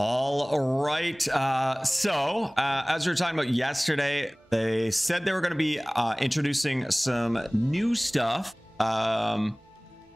All right. Uh, so, uh, as we were talking about yesterday, they said they were going to be uh, introducing some new stuff um,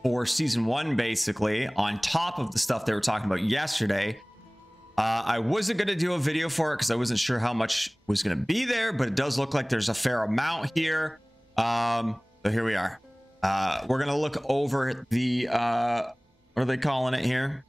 for season one, basically, on top of the stuff they were talking about yesterday. Uh, I wasn't going to do a video for it because I wasn't sure how much was going to be there, but it does look like there's a fair amount here. Um, so here we are. Uh, we're going to look over the, uh, what are they calling it here?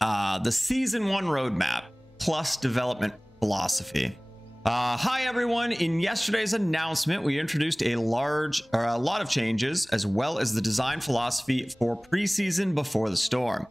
Uh, the season one roadmap plus development philosophy. Uh, hi everyone. In yesterday's announcement, we introduced a large or a lot of changes as well as the design philosophy for preseason before the storm.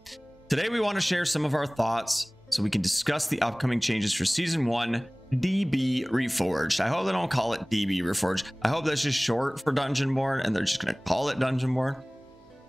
Today we want to share some of our thoughts so we can discuss the upcoming changes for season one DB Reforged. I hope they don't call it DB Reforged. I hope that's just short for Dungeonborne and they're just going to call it Dungeonborne.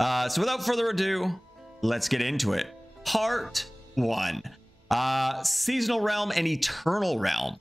Uh, so without further ado, let's get into it part one uh seasonal realm and eternal realm.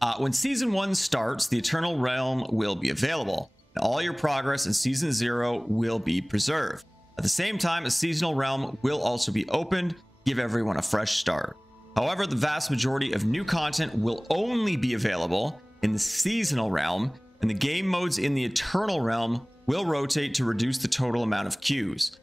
Uh, when season one starts the eternal realm will be available and all your progress in season zero will be preserved. At the same time a seasonal realm will also be opened give everyone a fresh start. However the vast majority of new content will only be available in the seasonal realm and the game modes in the eternal realm will rotate to reduce the total amount of queues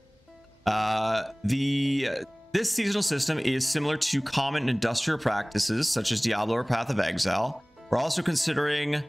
uh, the this seasonal system is similar to common industrial practices such as Diablo or Path of Exile. We're also considering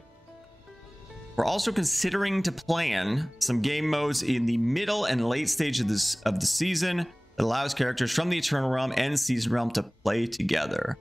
we're also considering to plan some game modes in the middle and late stage of this of the season that allows characters from the Eternal Realm and Season Realm to play together.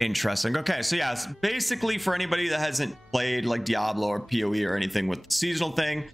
Interesting. Okay, so yeah, basically for anybody that hasn't played like Diablo or PoE or anything with the seasonal thing,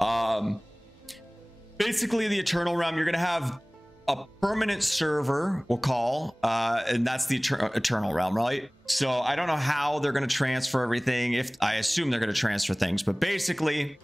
um, basically the eternal realm you're gonna have a permanent server we'll call uh and that's the Eter eternal realm right? So i don't know how they're going to transfer everything if i assume they're going to transfer things but basically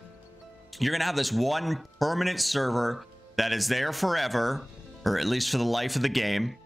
you're going to have this one permanent server that is there forever or at least for the life of the game.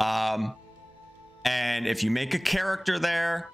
Um and if you make a character there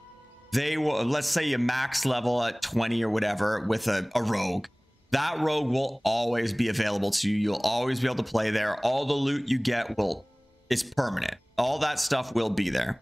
they will let's say you max level at 20 or whatever with a, a rogue that rogue will always be available to you. You'll always be able to play there. All the loot you get will is permanent. All that stuff will be there.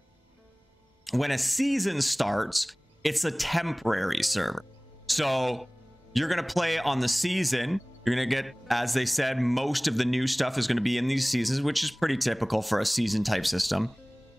When a season starts, it's a temporary server. So you're going to play on the season. You're going to get, as they said, most of the new stuff is going to be in these seasons, which is pretty typical for a season type system.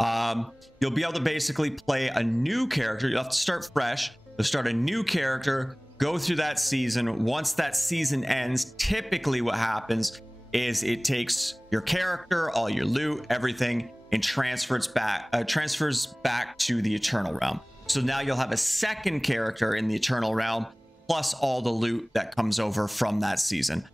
Um, you'll be able to basically play a new character. You'll have to start fresh. You'll start a new character go through that season. Once that season ends, typically what happens is it takes your character, all your loot, everything, and transfers back uh, transfers back to the Eternal Realm. So now you'll have a second character in the Eternal Realm, plus all the loot that comes over from that season.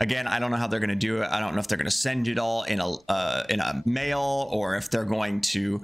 Again, I don't know how they're going to do it. I don't know if they're going to send it all in a uh, in a mail or if they're going to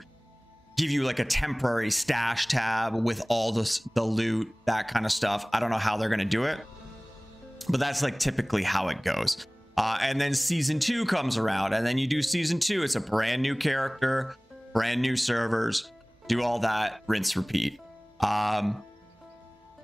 give you like a temporary stash tab with all the, the loot, that kind of stuff. I don't know how they're going to do it, but that's like typically how it goes. Uh, and then season two comes around and then you do season two. It's a brand new character, brand new servers, do all that, rinse, repeat. Um,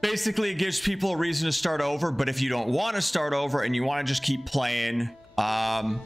basically it gives people a reason to start over. But if you don't want to start over and you want to just keep playing, um,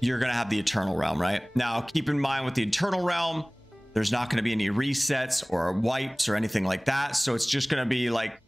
you're to have the eternal realm, right? Now keep in mind with the eternal realm, there's not going to be any resets or wipes or anything like that. So it's just going to be like,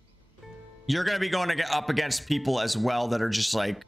you're going to be going to get up against people as well that are just like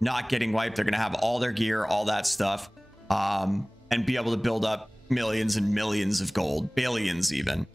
not getting wiped. They're going to have all their gear, all that stuff, um, and be able to build up millions and millions of gold, billions even.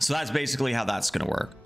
So that's basically how that's going to work.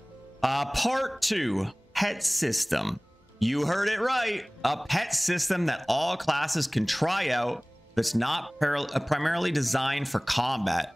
Uh, part two, pet system. You heard it right. A pet system that all classes can try out that's not uh, primarily designed for combat.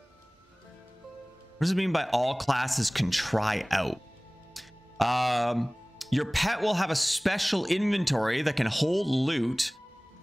What does it mean by all classes can try out? Um, your pet will have a special inventory that can hold loot.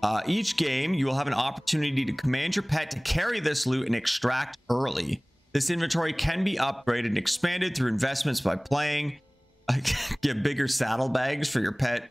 Uh, each game, you will have an opportunity to command your pet to carry this loot and extract early. This inventory can be upgraded and expanded through investments by playing. Get bigger saddlebags for your pet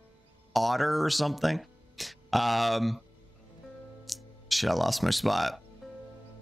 otter or something. Um, Shit, I lost my spot.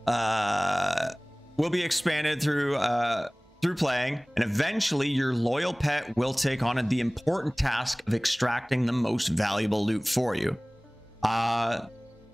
Uh, will be expanded through uh, through playing, and eventually your loyal pet will take on the important task of extracting the most valuable loot for you. Uh,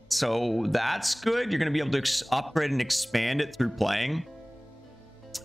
So that's good. You're going to be able to upgrade and expand it through playing.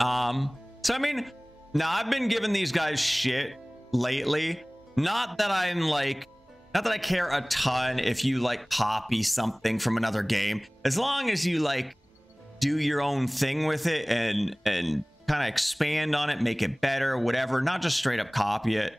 Um, so I mean, now I've been giving these guys shit lately. Not that I'm like, not that I care a ton if you like copy something from another game, as long as you like do your own thing with it and and kind of expand on it, make it better, whatever. Not just straight up copy it.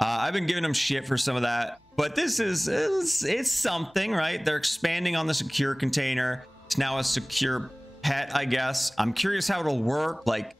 Uh, I've been giving them shit for some of that, but this is it's, it's something, right? They're expanding on the secure container. It's now a secure pet, I guess. I'm curious how it'll work. Like,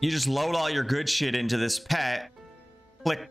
you just load all your good shit into this pet, click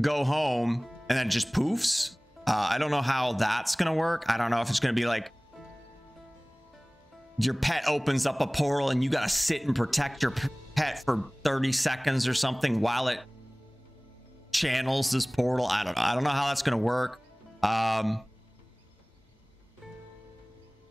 go home, and then just poofs. Uh, I don't know how that's gonna work. I don't know if it's gonna be like your pet opens up a portal and you gotta sit and protect your pet for 30 seconds or something while it channels this portal. I don't know. I don't know how that's gonna work. Um,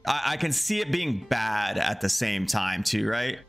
I, I can see it being bad at the same time too, right?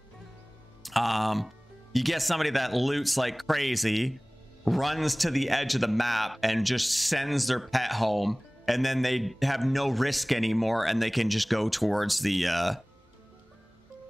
Um, you get somebody that loots like crazy, runs to the edge of the map and just sends their pet home, and then they have no risk anymore, and they can just go towards the uh,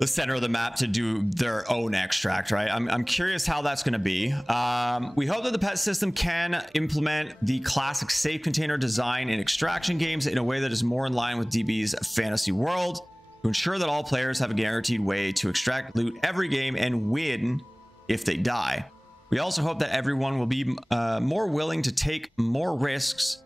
the center of the map to do their own extract, right? I'm, I'm curious how that's going to be. Um, we hope that the pet system can implement the classic safe container design in extraction games in a way that is more in line with DB's fantasy world to ensure that all players have a guaranteed way to extract loot every game and win if they die. We also hope that everyone will be uh, more willing to take more risks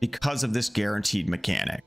because of this guaranteed mechanic.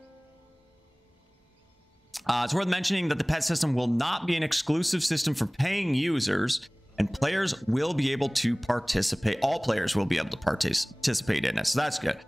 Uh, it's worth mentioning that the pet system will not be an exclusive system for paying users, and players will be able to participate. All players will be able to participate in it, so that's good.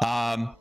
Um,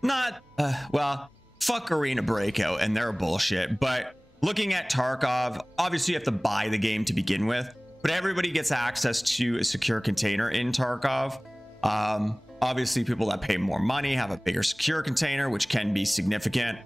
not uh, well, fuck Arena Breakout and their bullshit. But looking at Tarkov, obviously you have to buy the game to begin with, but everybody gets access to a secure container in Tarkov. Um, obviously, people that pay more money have a bigger secure container, which can be significant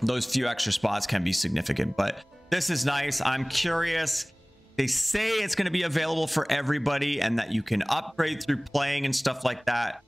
those few extra spots can be significant, but this is nice. I'm curious. They say it's going to be available for everybody and that you can upgrade through playing and stuff like that.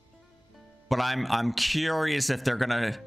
But I'm I'm curious if they're going to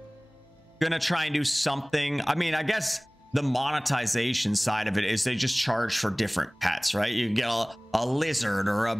going to try and do something. I mean, I guess the monetization side of it is they just charge for different pets, right? You get a, a lizard or a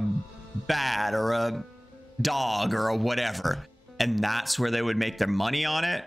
bat or a dog or a whatever. And that's where they would make their money on it.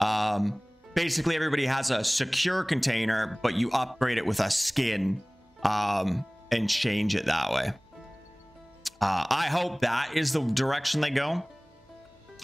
Um, basically everybody has a secure container, but you upgrade it with a skin um, and change it that way. Uh, I hope that is the direction they go.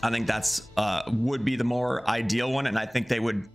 I think that's uh, would be the more ideal one, and I think they would.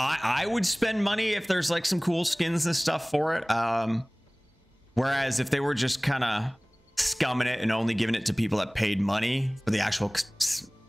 I I would spend money if there's like some cool skins and stuff for it. Um, whereas if they were just kind of scumming it and only giving it to people that paid money for the actual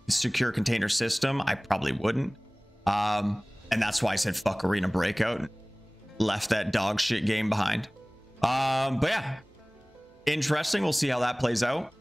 secure container system, I probably wouldn't. Um, and that's why I said fuck Arena Breakout. Left that dog shit game behind. Um, but yeah, interesting. We'll see how that plays out.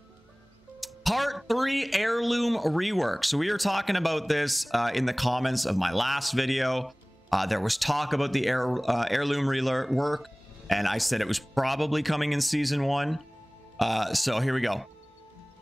Part three heirloom rework. So we were talking about this uh, in the comments of my last video. Uh, there was talk about the heir, uh, heirloom rework, and I said it was probably coming in season one. Uh, so here we go.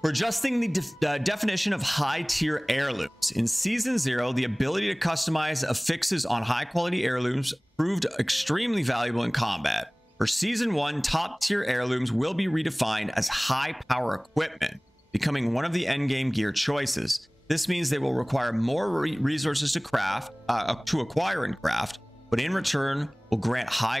We're adjusting the uh, definition of high tier heirlooms. In season zero, the ability to customize affixes on high quality heirlooms proved extremely valuable in combat. For season one, top tier heirlooms will be redefined as high power equipment, becoming one of the endgame gear choices. This means they will require more re resources to craft, uh, to acquire and craft, but in return will grant high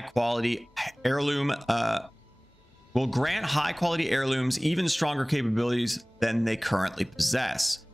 quality heirloom uh, will grant high quality heirlooms even stronger capabilities than they currently possess.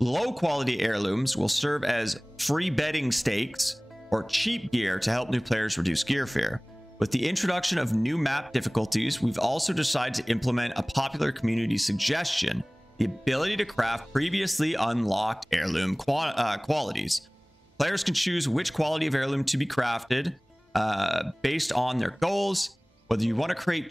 Low quality heirlooms will serve as free betting stakes or cheap gear to help new players reduce gear fear. With the introduction of new map difficulties, we've also decided to implement a popular community suggestion, the ability to craft previously unlocked heirloom uh, qualities. Players can choose which quality of heirloom to be crafted uh, based on their goals, whether you want to create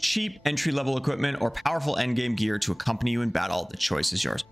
cheap entry level equipment or powerful endgame gear to accompany you in battle, the choice is yours.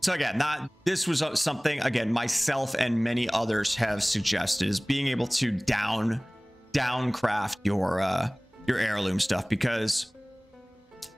So again, not this was something again myself and many others have suggested is being able to down downcraft your uh, your heirloom stuff because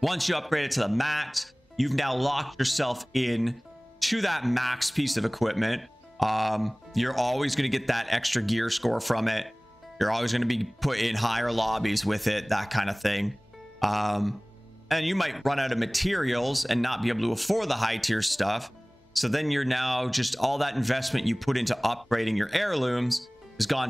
once you upgrade it to the max, you've now locked yourself in to that max piece of equipment. Um, you're always going to get that extra gear score from it. You're always going to be put in higher lobbies with it, that kind of thing. Um, and you might run out of materials and not be able to afford the high tier stuff. So then you're now just all that investment you put into upgrading your heirlooms has gone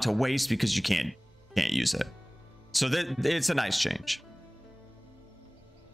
to waste because you can't can't use it. So that it's a nice change.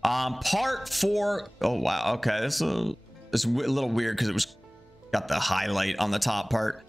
Um, part four. Oh wow. Okay, this is a, this is a little weird because it was got the highlight on the top part.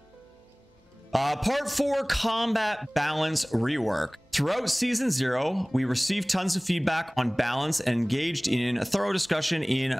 Uh, part four combat balance rework. Throughout season zero, we received tons of feedback on balance and engaged in a thorough discussion in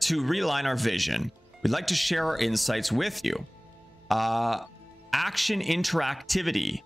to realign our vision. We'd like to share our insights with you. Uh, action interactivity.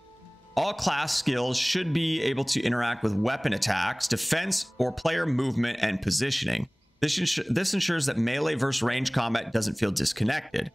All class skills should be able to interact with weapon attacks, defense, or player movement and positioning. This, this ensures that melee versus range combat doesn't feel disconnected,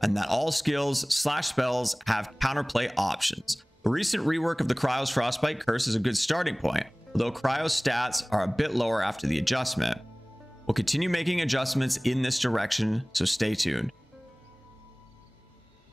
and that all skills slash spells have counterplay options. The recent rework of the Cryo's Frostbite Curse is a good starting point, although Cryo's stats are a bit lower after the adjustment. We'll continue making adjustments in this direction, so stay tuned.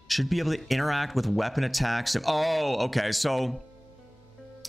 Should be able to interact with weapon attacks. Oh, okay. So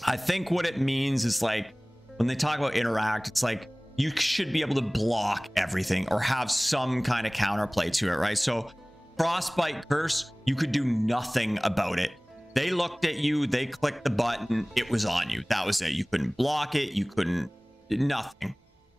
I think what it means is like when they talk about interact, it's like you should be able to block everything or have some kind of counterplay to it, right? So frostbite curse, you could do nothing about it. They looked at you, they clicked the button, it was on you. That was it. You couldn't block it, you couldn't nothing.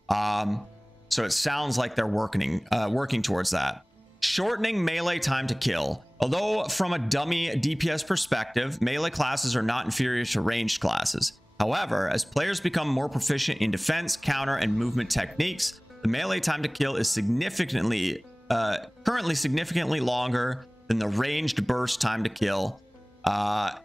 Um, so it sounds like they're working uh, working towards that. Shortening melee time to kill. Although from a dummy DPS perspective, melee classes are not inferior to ranged classes. However, as players become more proficient in defense, counter, and movement techniques, the melee time to kill is significantly, uh, currently significantly longer than the ranged burst time to kill, uh,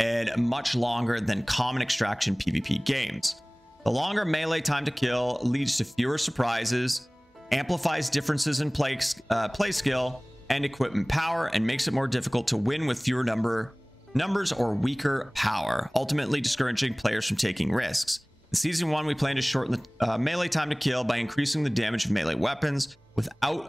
and much longer than common extraction PvP games. The longer melee time to kill leads to fewer surprises, amplifies differences in play, uh, play skill and equipment power, and makes it more difficult to win with fewer number numbers or weaker power, ultimately discouraging players from taking risks. In season one, we plan to shorten the uh, melee time to kill by increasing the damage of melee weapons without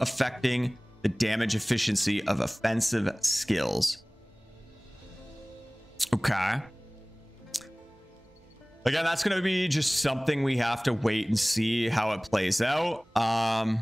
affecting the damage efficiency of offensive skills. Okay. Again, that's going to be just something we have to wait and see how it plays out. Um,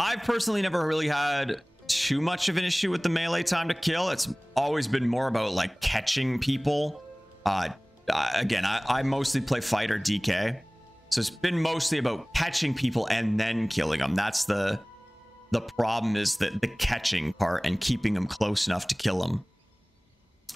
I've personally never really had too much of an issue with the melee time to kill. It's always been more about like catching people. Uh, again, I, I mostly play fighter DK. So it's been mostly about catching people and then killing them. That's the the problem is that the catching part and keeping them close enough to kill them.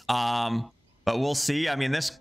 Um, but we'll see. I mean, this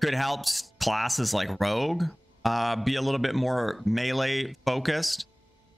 could help classes like Rogue uh, be a little bit more melee focused.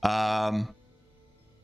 Um,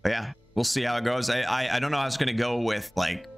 yeah, we'll see how it goes. I I, I don't know how it's gonna go with like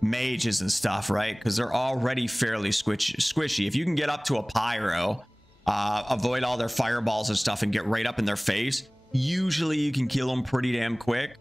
mages and stuff, right? Because they're already fairly squishy. Squishy. If you can get up to a pyro, uh, avoid all their fireballs and stuff, and get right up in their face, usually you can kill them pretty damn quick.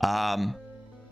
Um,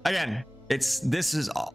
again, it's this is all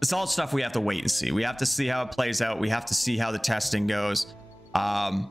it's all stuff we have to wait and see. We have to see how it plays out. We have to see how the testing goes. Um,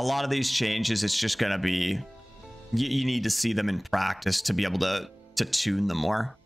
a lot of these changes, it's just going to be, you, you, need to see them in practice to be able to, to tune them more.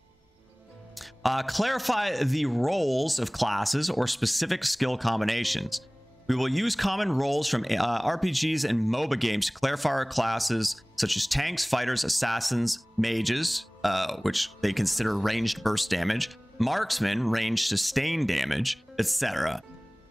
Uh, clarify the roles of classes or specific skill combinations. We will use common roles from uh, RPGs and MOBA games to clarify our classes, such as tanks, fighters, assassins, mages, uh, which they consider ranged burst damage, marksman, range sustain damage, etc.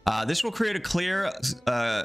Uh, this will create a clear uh,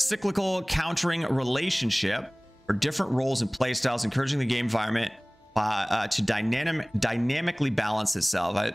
cyclical countering relationship or different roles and playstyles, encouraging the game environment uh, uh, to dynamic dynamically balance itself. I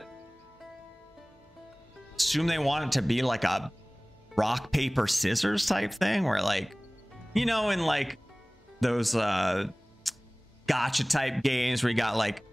assume they want it to be like a rock paper scissors type thing, where like, you know, in like those uh, gacha type games where you got like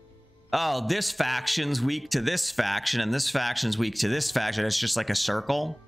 oh, this faction's weak to this faction and this faction's weak to this faction. It's just like a circle.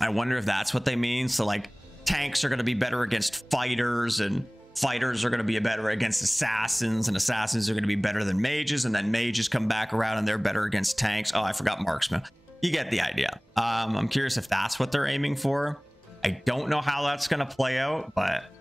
I wonder if that's what they mean. So like tanks are going to be better against fighters and fighters are going to be better against assassins and assassins are going to be better than mages and then mages come back around and they're better against tanks. Oh, I forgot marksman. You get the idea. Um, I'm curious if that's what they're aiming for. I don't know how that's going to play out, but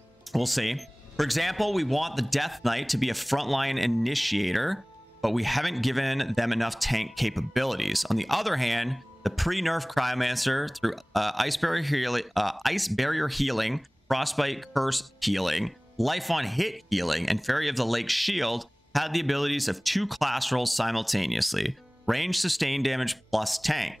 we'll see. For example, we want the Death Knight to be a frontline initiator, but we haven't given them enough tank capabilities. On the other hand, the pre-nerf Cryomancer through uh, Ice Barrier healing, uh, Ice Barrier healing, Frostbite Curse healing, Life on Hit healing, and Fairy of the Lake Shield had the abilities of two class roles simultaneously, range sustain damage plus tank,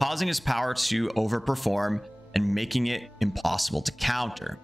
causing his power to overperform and making it impossible to counter.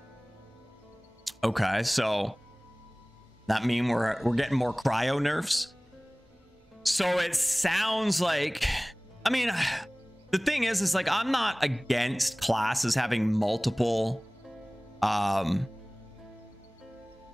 Okay, so that mean we're we're getting more cryo nerfs. So it sounds like I mean the thing is is like I'm not against classes having multiple um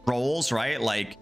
roles, right? Like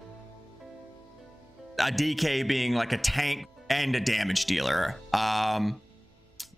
a DK being like a tank and a damage dealer. Um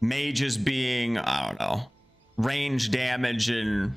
mages being I don't know, range damage and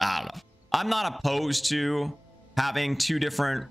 I don't know. I'm not opposed to having two different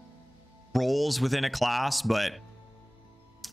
roles within a class, but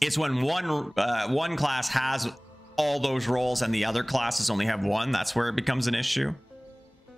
it's when one uh, one class has all those roles and the other classes only have one. That's where it becomes an issue.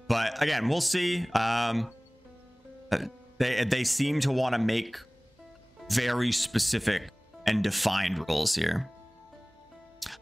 But again, we'll see. Um, they they seem to want to make very specific and defined rules here.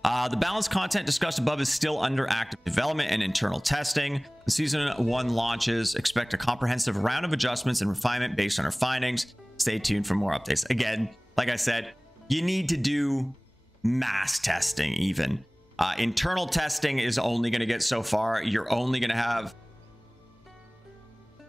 Uh, the balanced content discussed above is still under active development and internal testing. Season one launches. Expect a comprehensive round of adjustments and refinement based on our findings. Stay tuned for more updates. Again, like I said, you need to do mass testing even. Uh, internal testing is only going to get so far. You're only going to have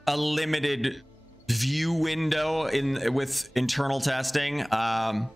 a limited view window in with internal testing. Um,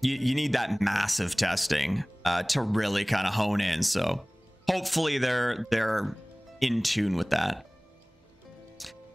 you, you need that massive testing uh, to really kind of hone in. So hopefully they're they're in tune with that.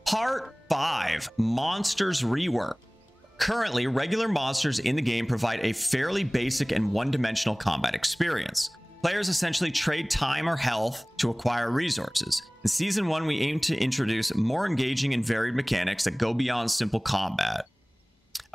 Part five: Monsters Rework. Currently, regular monsters in the game provide a fairly basic and one-dimensional combat experience. Players essentially trade time or health to acquire resources. In Season 1, we aim to introduce more engaging and varied mechanics that go beyond simple combat.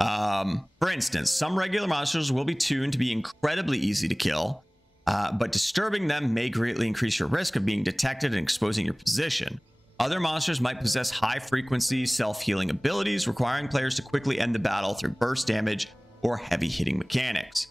Um, for instance, some regular monsters will be tuned to be incredibly easy to kill, uh, but disturbing them may greatly increase your risk of being detected and exposing your position. Other monsters might possess high frequency self-healing abilities, requiring players to quickly end the battle through burst damage or heavy hitting mechanics.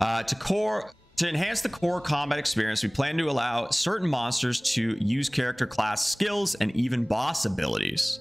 Uh, to core to enhance the core combat experience, we plan to allow certain monsters to use character class skills and even boss abilities.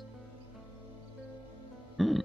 Hmm.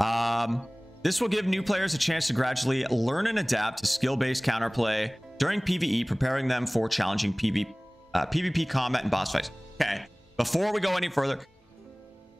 Um, this will give new players a chance to gradually learn and adapt to skill-based counterplay during PvE, preparing them for challenging PV, uh, PvP combat and boss fights. Okay, before we go any further,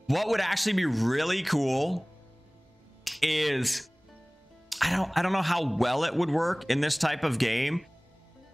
what would actually be really cool is I don't I don't know how well it would work in this type of game,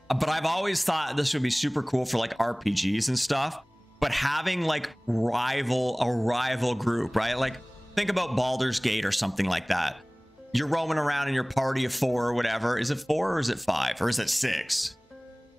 but I've always thought this would be super cool for like RPGs and stuff. But having like rival a rival group, right? Like think about Baldur's Gate or something like that. You're roaming around in your party of four or whatever. Is it four or is it five or is it six?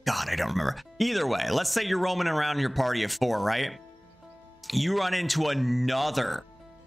God, I don't remember. Either way, let's say you're roaming around your party of four, right? You run into another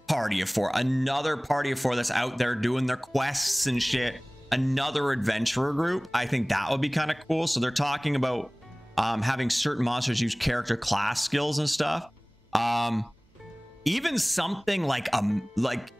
party of four, another party of four that's out there doing their quests and shit, another adventurer group. I think that would be kind of cool. So they're talking about um, having certain monsters use character class skills and stuff. Um, even something like um like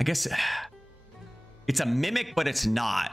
I guess it's a mimic, but it's not.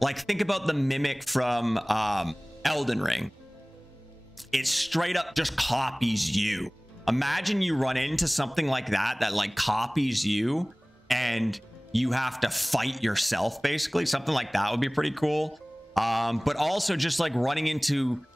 Like think about the mimic from um Elden Ring. It straight up just copies you. Imagine you run into something like that that like copies you and you have to fight yourself basically. Something like that would be pretty cool. Um, but also just like running into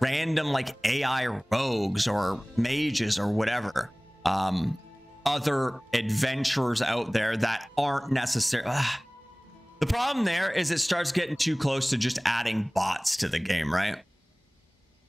random like AI rogues or mages or whatever um, other adventurers out there that aren't necessary. The problem there is it starts getting too close to just adding bots to the game, right?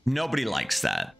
Nobody likes that.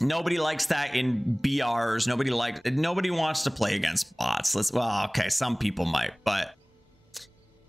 Nobody likes that in BRs. Nobody likes nobody wants to play against bots. Let's well, okay, some people might, but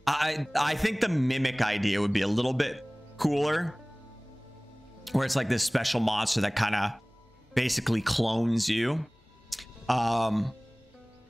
I I think the mimic idea would be a little bit cooler. Where it's like this special monster that kind of basically clones you. Um,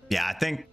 yeah, I think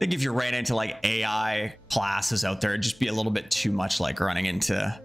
I think if you ran into like AI classes out there, it'd just be a little bit too much like running into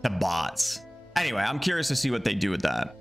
the bots. Anyway, I'm curious to see what they do with that.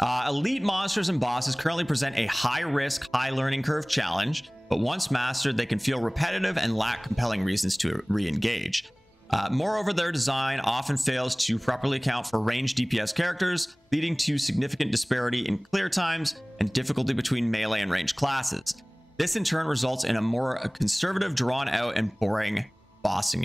Uh, elite monsters and bosses currently present a high risk, high learning curve challenge, but once mastered, they can feel repetitive and lack compelling reasons to re engage. Uh, moreover, their design often fails to properly account for ranged DPS characters, leading to significant disparity in clear times and difficulty between melee and ranged classes. This in turn results in a more conservative, drawn out, and boring bossing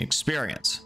experience.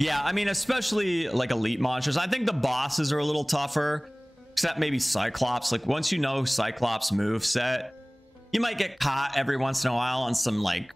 Yeah, I mean, especially like elite monsters. I think the bosses are a little tougher, except maybe Cyclops. Like once you know Cyclops move set, you might get caught every once in a while on some like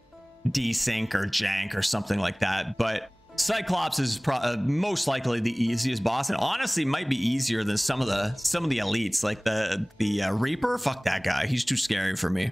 desync or jank or something like that. But Cyclops is pro- uh, most likely the easiest boss, and honestly might be easier than some of the some of the elites, like the the uh, Reaper. Fuck that guy, he's too scary for me.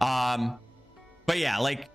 Um, but yeah, like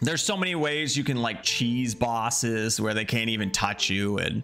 there's so many ways you can like cheese bosses where they can't even touch you, and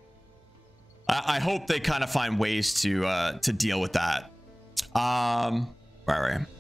I, I hope they kind of find ways to uh, to deal with that. Um, where are we?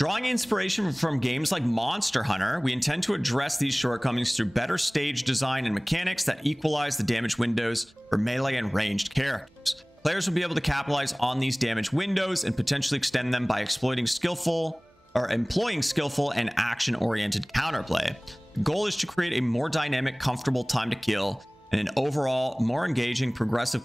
Drawing inspiration from games like Monster Hunter, we intend to address these shortcomings through better stage design and mechanics that equalize the damage windows for melee and ranged characters. Players will be able to capitalize on these damage windows and potentially extend them by exploiting skillful or employing skillful and action-oriented counterplay. The goal is to create a more dynamic, comfortable time to kill and an overall more engaging progressive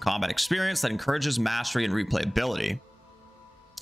combat experience that encourages mastery and replayability.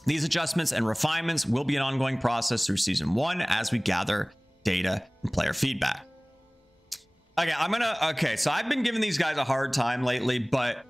These adjustments and refinements will be an ongoing process through season one as we gather data and player feedback. Okay, I'm gonna. Okay, so I've been giving these guys a hard time lately, but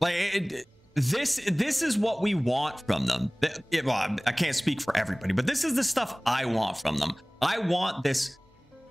like it, this, this is what we want from them. It, well, I can't speak for everybody, but this is the stuff I want from them. I want this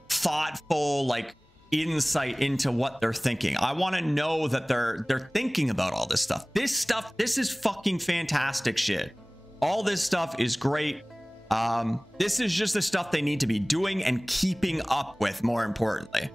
thoughtful, like insight into what they're thinking. I want to know that they're they're thinking about all this stuff. This stuff, this is fucking fantastic shit. All this stuff is great. Um, this is just the stuff they need to be doing and keeping up with, more importantly.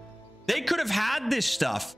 They could have had this stuff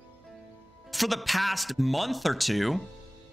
for the past month or two,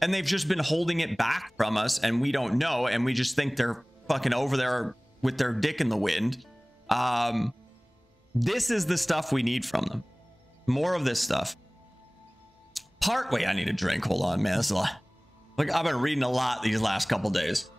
and they've just been holding it back from us, and we don't know, and we just think they're fucking over there with their dick in the wind. Um, this is the stuff we need from them. More of this stuff. Part wait, I need a drink. Hold on, man. This is a lot. Like I've been reading a lot these last couple days.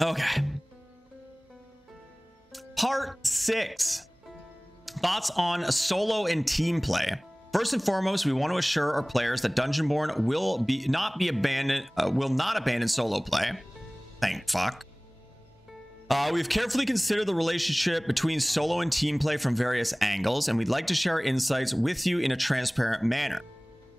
Okay. Part six. Thoughts on solo and team play. First and foremost, we want to assure our players that Dungeonborne will be not be abandoned, uh, will not abandon solo play. Thank fuck. Uh, we've carefully considered the relationship between solo and team play from various angles, and we'd like to share our insights with you in a transparent manner.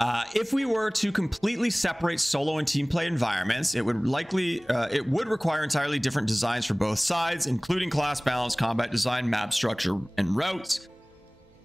Uh, if we were to completely separate solo and team play environments, it would likely uh, it would require entirely different designs for both sides, including class balance, combat design, map structure, and routes,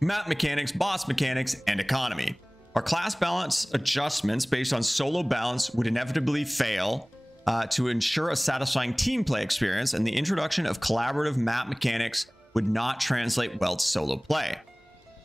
map mechanics, boss mechanics, and economy. Our class balance adjustments based on solo balance would inevitably fail uh, to ensure a satisfying team play experience, and the introduction of collaborative map mechanics would not translate well to solo play.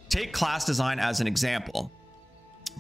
Take class design as an example.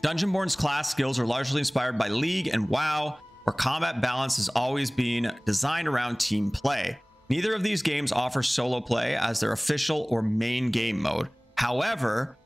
Dungeonborne's class skills are largely inspired by League and WoW, where combat balance has always been designed around team play. Neither of these games offer solo play as their official or main game mode. However,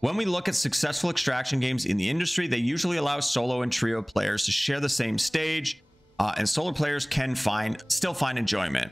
when we look at successful extraction games in the industry, they usually allow solo and trio players to share the same stage, uh, and solo players can find still find enjoyment.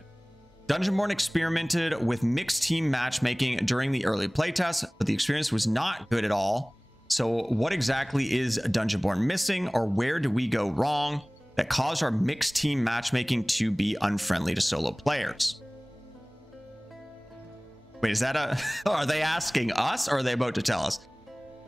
Dungeonborne experimented with mixed team matchmaking during the early playtest, but the experience was not good at all so what exactly is Dungeonborne missing or where do we go wrong that caused our mixed team matchmaking to be unfriendly to solo players? Wait, is that a, are they asking us or are they about to tell us?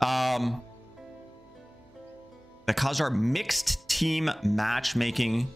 Um, that caused our mixed team matchmaking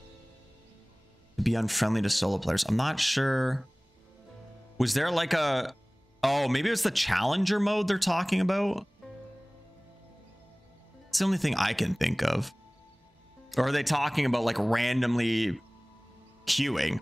to be unfriendly to solo players. I'm not sure. Was there like a, oh, maybe it was the challenger mode they're talking about? It's the only thing I can think of. Or are they talking about like randomly queuing?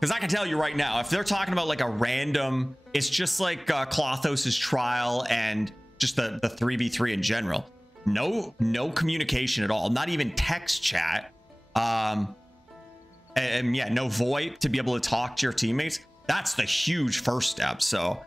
Because I can tell you right now, if they're talking about like a random, it's just like uh, Klothos's trial and just the, the 3v3 in general. No, no communication at all. Not even text chat. Um, and, and yeah, no VoIP to be able to talk to your teammates. That's the huge first step. So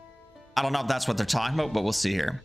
I don't know if that's what they're talking about, but we'll see here.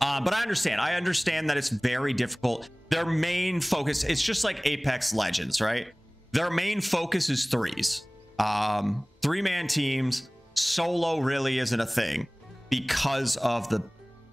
Uh, but I understand. I understand that it's very difficult. Their main focus, it's just like Apex Legends, right? Their main focus is threes. Um, three man teams. Solo really isn't a thing because of the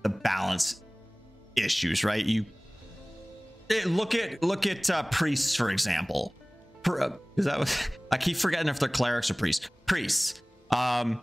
the balance issues, right? You it, look at look at uh, priests for example. Uh, is that what I keep forgetting if they're clerics or priests? Priests. Um,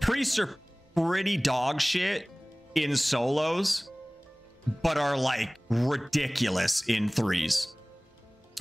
priests are pretty dog shit in solos, but are like ridiculous in threes.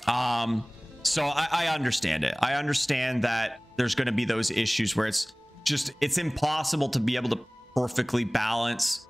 Um, so I, I understand it. I understand that there's going to be those issues where it's just it's impossible to be able to perfectly balance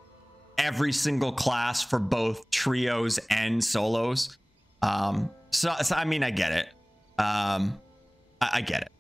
every single class for both trios and solos. Um, so, so I mean, I get it. Um, I, I get it.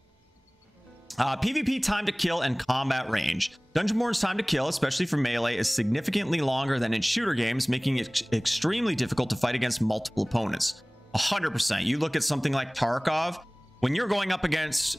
Uh, PvP time to kill and combat range. Dungeonborne's time to kill, especially for melee, is significantly longer than in shooter games, making it extremely difficult to fight against multiple opponents. 100%. You look at something like Tarkov, when you're going up against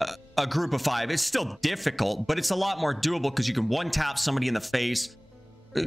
a, a group of five, it's still difficult, but it's a lot more doable because you can one tap somebody in the face,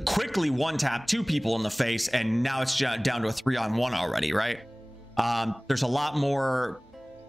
quickly one tap two people in the face, and now it's down to a three on one already, right? Um, there's a lot more.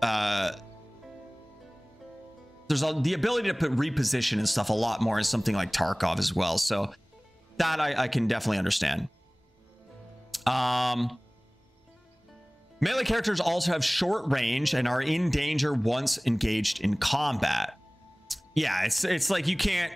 Uh, there's a, the ability to put reposition and stuff a lot more in something like Tarkov as well. So that I, I can definitely understand. Um, melee characters also have short range and are in danger once engaged in combat. Yeah, it's it's like you can't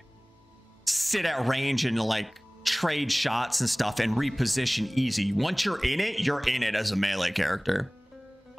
sit at range and like trade shots and stuff and reposition easy. Once you're in it, you're in it as a melee character.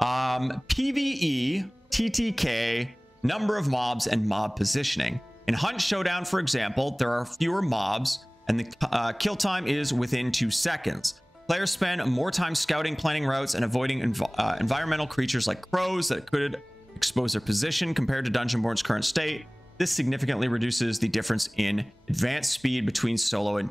Um, PvE, TTK, number of mobs, and mob positioning. In Hunt Showdown, for example, there are fewer mobs and the uh, kill time is within two seconds. Players spend more time scouting, planning routes, and avoiding env uh, environmental creatures like crows that could expose their position compared to Dungeonborne's current state. This significantly reduces the difference in advanced speed between solo and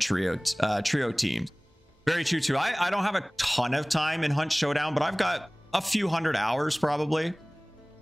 trio uh, trio teams. Very true too. I, I don't have a ton of time in Hunt Showdown, but I've got a few hundred hours probably.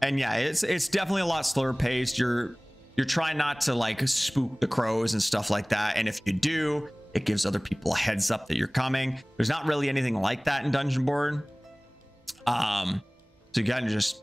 And yeah, it's it's definitely a lot slower paced. You're you're trying not to like spook the crows and stuff like that. And if you do, it gives other people a heads up that you're coming. There's not really anything like that in Dungeonborne. Um, so you kind of just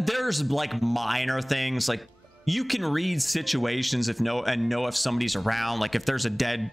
there's like minor things like you can read situations if no and know if somebody's around like if there's a dead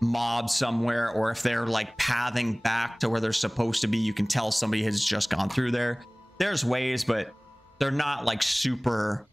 mob somewhere or if they're like pathing back to where they're supposed to be you can tell somebody has just gone through there there's ways but they're not like super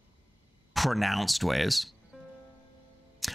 pronounced ways.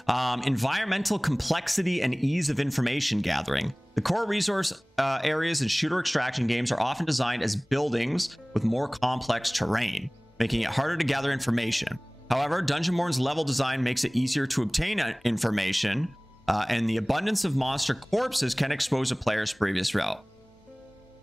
Um, environmental complexity and ease of information gathering. The core resource uh, areas in shooter extraction games are often designed as buildings with more complex terrain making it harder to gather information. However, Dungeonborne's level design makes it easier to obtain uh, information, uh, and the abundance of monster corpses can expose a player's previous route.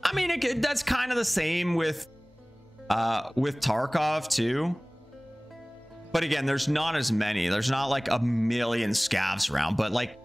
I mean, it, that's kind of the same with uh, with Tarkov too. But again, there's not as many. There's not like a million scavs around, but like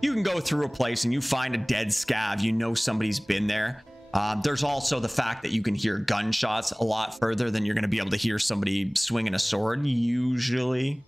you can go through a place and you find a dead scav, you know somebody's been there. Um, there's also the fact that you can hear gunshots a lot further than you're going to be able to hear somebody swinging a sword usually.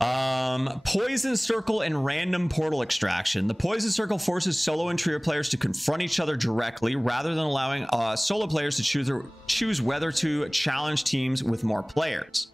Um, poison circle and random portal extraction. The poison circle forces solo and trio players to confront each other directly rather than allowing uh, solo players to choose, choose whether to challenge teams with more players.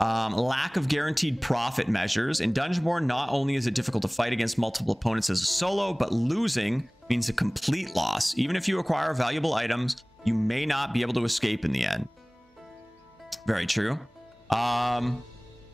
Um, lack of guaranteed profit measures. In Dungeonborne, not only is it difficult to fight against multiple opponents as a solo, but losing means a complete loss. Even if you acquire valuable items, you may not be able to escape in the end. Very true. Um,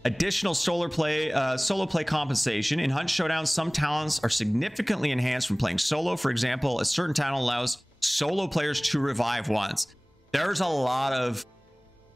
additional solar play, uh, solo play compensation. In Hunt Showdown, some talents are significantly enhanced from playing solo. For example, a certain talent allows solo players to revive once. There's a lot of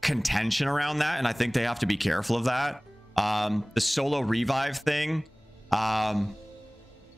contention around that, and I think they have to be careful of that. Um, the solo revive thing. Um,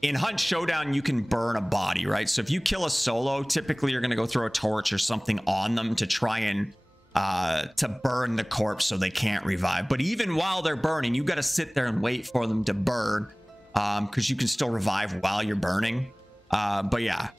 in Hunt Showdown, you can burn a body, right? So if you kill a solo, typically you're going to go throw a torch or something on them to try and uh, to burn the corpse so they can't revive. But even while they're burning, you got to sit there and wait for them to burn because um, you can still revive while you're burning. Uh, but yeah,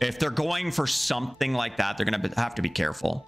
if they're going for something like that, they're going to have to be careful.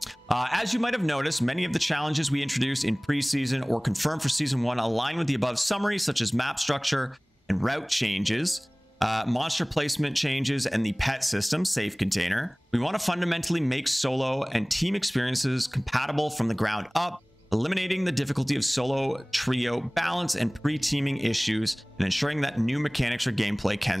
Uh, as you might have noticed, many of the challenges we introduced in preseason or confirmed for season one align with the above summary, such as map structure and route changes, uh, monster placement changes, and the pet system safe container. We want to fundamentally make solo and team experiences compatible from the ground up, eliminating the difficulty of solo trio balance and pre-teaming issues, and ensuring that new mechanics or gameplay can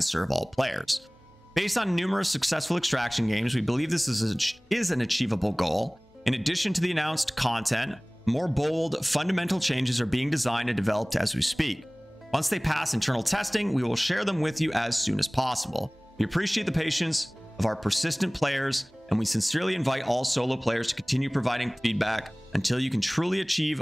serve all players. Based on numerous successful extraction games, we believe this is, a, is an achievable goal. In addition to the announced content, more bold, fundamental changes are being designed and developed as we speak. Once they pass internal testing, we will share them with you as soon as possible. We appreciate the patience of our persistent players, and we sincerely invite all solo players to continue providing feedback until you can truly achieve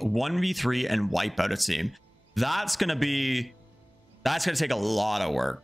1v3 and wipe out a team. That's going to be, that's going to take a lot of work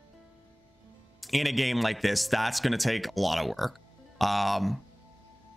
in a game like this, that's going to take a lot of work. Um,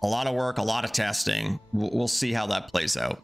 a lot of work, a lot of testing. We'll, we'll see how that plays out.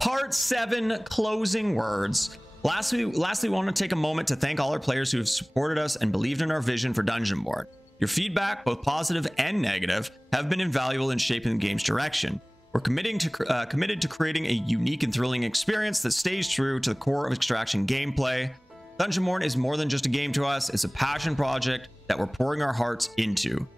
Part seven, closing words. Lastly, lastly, we want to take a moment to thank all our players who have supported us and believed in our vision for Dungeonborne. Your feedback, both positive and negative, have been invaluable in shaping the game's direction. We're committing to, uh, committed to creating a unique and thrilling experience that stays true to the core of extraction gameplay, Dungeonborne is more than just a game to us, it's a passion project that we're pouring our hearts into.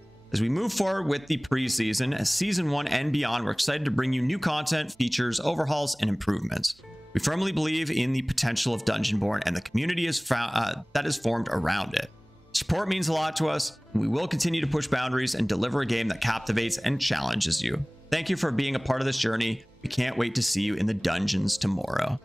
As we move forward with the preseason, as season one and beyond, we're excited to bring you new content, features, overhauls, and improvements. We firmly believe in the potential of Dungeonborne and the community is found, uh, that is formed around it. Support means a lot to us, and we will continue to push boundaries and deliver a game that captivates and challenges you. Thank you for being a part of this journey. We can't wait to see you in the dungeons tomorrow.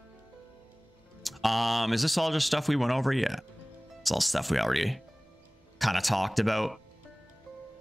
Um, is this all just stuff we went over? Yeah. It's all stuff we already kind of talked about.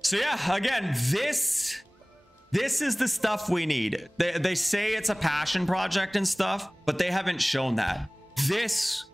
So yeah, again, this this is the stuff we need. They, they say it's a passion project and stuff, but they haven't shown that. This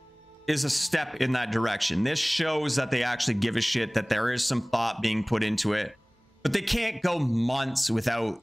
is a step in that direction. This shows that they actually give a shit, that there is some thought being put into it, but they can't go months without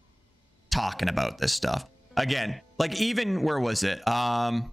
talking about this stuff. Again, like even, where was it? Um,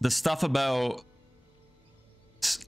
the stuff about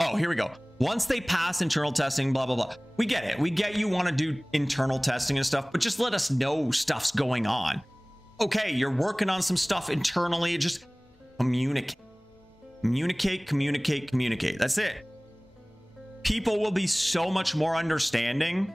oh here we go once they pass internal testing blah blah blah we get it. We get you want to do internal testing and stuff but just let us know stuff's going on. Okay you're working on some stuff internally just communicate. Communicate communicate communicate. That's it. People will be so much more understanding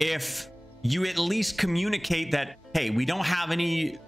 if you at least communicate that hey we don't have any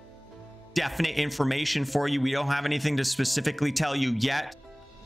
definite information for you. We don't have anything to specifically tell you yet,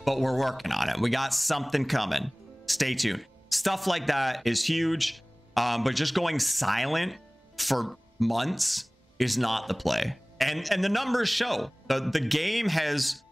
but we're working on it. We got something coming. Stay tuned. Stuff like that is huge, um, but just going silent for months is not the play. And and the numbers show the the game has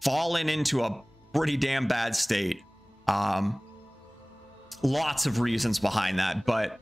fallen into a pretty damn bad state. Um, lots of reasons behind that, but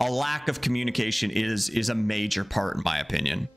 a lack of communication is is a major part in my opinion.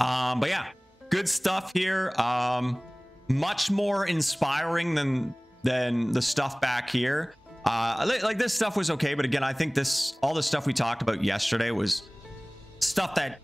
Um, but yeah, good stuff here. Um, much more inspiring than than the stuff back here. Uh, like, this stuff was okay, but again, I think this all the stuff we talked about yesterday was stuff that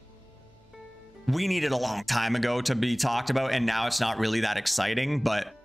we needed a long time ago to be talked about, and now it's not really that exciting. But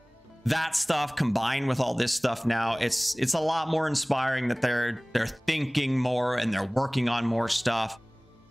that stuff combined with all this stuff now, it's it's a lot more inspiring that they're they're thinking more and they're working on more stuff.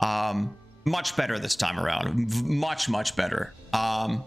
Um, much better this time around much much better um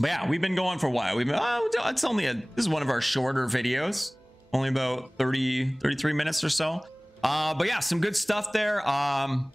but yeah we've been going for a while. We've been oh, it's only a this is one of our shorter videos. Only about 30 33 minutes or so. Uh but yeah some good stuff there. Um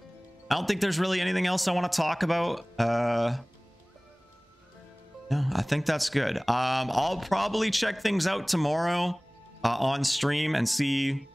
i don't think there's really anything else i want to talk about. Uh yeah i think that's good. Um i'll probably check things out tomorrow uh, on stream and see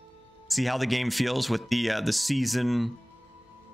see how the game feels with the uh, the season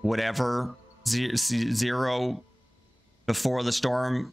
whatever zero before the storm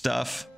stuff.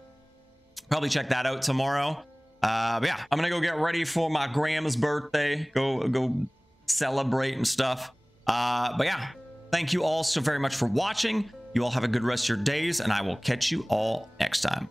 Probably check that out tomorrow. Uh, but yeah, I'm gonna go get ready for my grandma's birthday. Go go celebrate and stuff. Uh, but yeah, thank you all so very much for watching. You all have a good rest of your days, and I will catch you all next time.